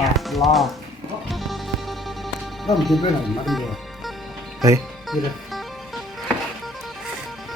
ลาบลาบก็มันคิดไว้หน่อยมาตั้งเดียวเฮ้ยนี่เลย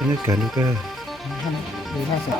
นี่เกิดนี่ก็ดูหน้าเสร็จ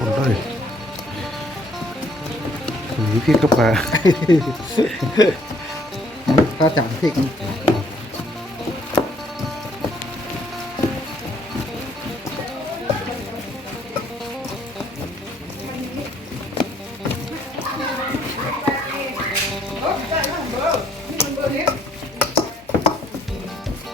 คนได้หรือพี่กระปลาถ้าจานพริกนี่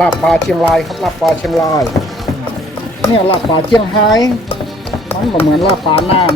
ลาบปลาเชียงรายครับลาบปลาเชียงราย เนี่ยลาบปลาเชียงไฮ้มันก็เหมือนลาบปลาน่าน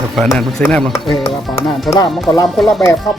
กระปลานั่นมันใส่น้ำเนาะเออลาบปลาน่านแต่ละมันก็ลำคนละแบบครับ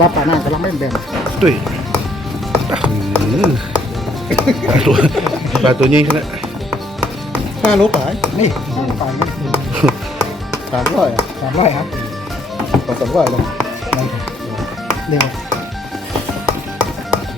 ลาบปลาน่านก็ลำไม่เหมือนแบบด้วยอะหือปลาตัวปลาตัวใหญ่ขนาดห้าโลขายนี่ขายสามร้อยสามร้อยครับต่อสามร้อยเลยนั่นเร็ว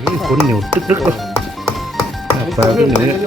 นี้คนเหนียวตึกๆเลยปลาตัวเหนียวเนี่ย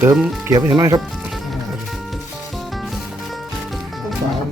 เติมเกี๊ยวไปเห็นไหมครับ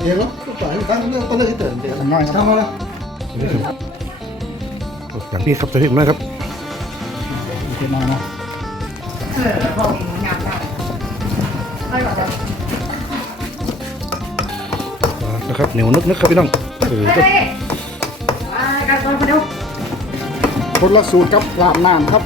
เดียวสายตั้งเรื่องต้นเรื่องที่เติมเดียวน้อยครับทำมาแล้วอย่างพี่ครับเติมเห็นไหมครับเดี๋ยวน้อยนะเออพอกินยำได้ไม่หรอก นะครับเหนียวนึกๆครับพี่น้องเออเฮ้ยมากันก่อนมาดูคนละสูตรครับลาบนานครับ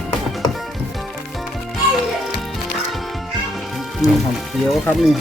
นี่หอมเขียวครับนี่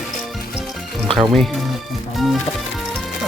ของเขามีของสามีครับ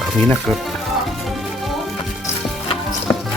เขามีนะเกิด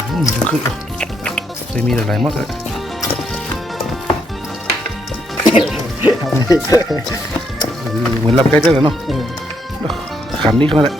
อืมคือไม่มีอะไรมากเลยเหมือนลำไก่เจ้าเลยเนาะขันนี่ก็แหละ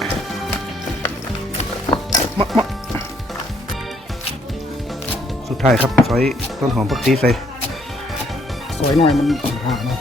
มะมะสุดท้ายครับซอยต้นหอมผักชีใส่สวยหน่อยมันต่างหากเนาะ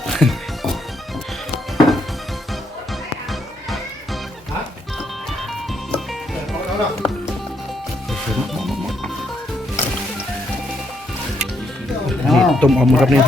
นี่ต้มอมครับนี่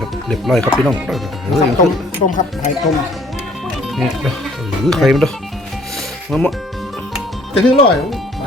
ครับเรียบร้อยครับพี่น้องเออต้มต้มครับไข่ต้มนี่เด้อเออไข่มันเด้อมะมะ จะถึงร้อย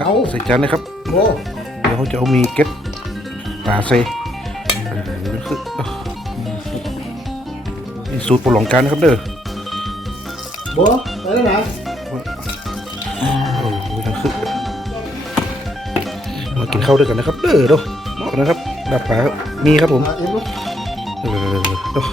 เอาใส่จานเลยครับ โอ้เดี๋ยวเขาจะเอามีเก็ตปลาใส่เออคือนี่สูตรโปรหลองการนะครับเด้อโบไปแล้วนะโอ้โหนั่นคือมากินข้าวด้วยกันนะครับ เด้อเด้อเหมาะนะครับดับปลาครับมีครับผมเอ็มลูกเออเด้อ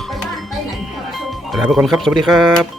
ลาไปก่อนครับ สวัสดีครับ